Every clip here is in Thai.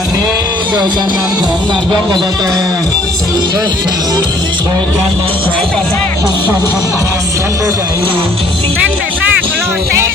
วันนี้โดยการนำของนายกอบตเลิศศักดิ์โดยการนำของประธานชุมชนคำพานท่านผู้ใหญ่อยู่เต้นไปภาคโลเต้น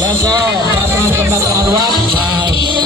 แล้วก็ประธานกรรมการวัด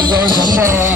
โดยสมบูรณ์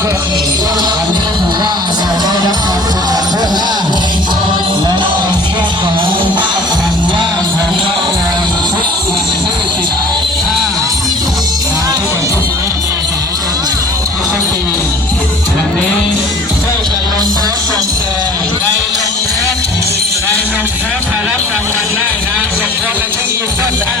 อินด้วยนะ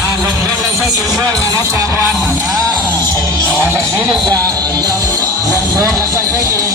อ่าลงโพสต์และเช็คนด้วยมารับรางวัลอ่าแบบนี้ดีกว่าลงโพสต์และเช็คอิน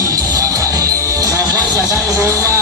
เราก็จะได้รู้ว่า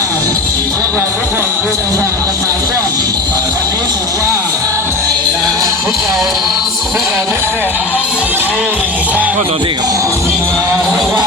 พวกเราทุกคนคือเดินทางกันมาร่วมวันนี้ถือว่าพวกเราพวกเราทุกคนที่ได้โทษตัวพี่ครับ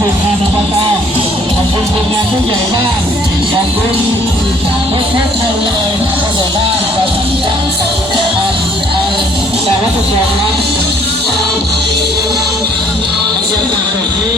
คุณทีมงานอบตขอบคุณทีมงานผู้ใหญ่บ้านขอบคุณทุกคนเลยผู้ใหญ่บ้านประทับแต่ว่าทุกคนะเสียงต่างแบบนี้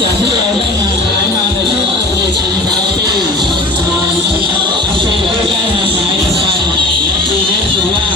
อย่างที่เราได้มาหายมาในช่วงเวทีครับที่เป็นเพื่อได้มาหายกันไปและปีนี้ถือว่า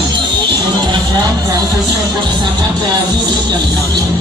เป็นความพร้อมของชุมชนบนสังกัดเราที่ทุกอย่างทำ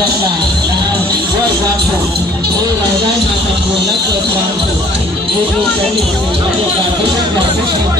สร้างบรรยากนะครับด้วยความสุขที่เราได้มาทำบุญและเกิดความสุขที่ดูเป็นอีกหนึ่งบรรยากาศที่พวกเราทุกคนได้มาร่วมกัน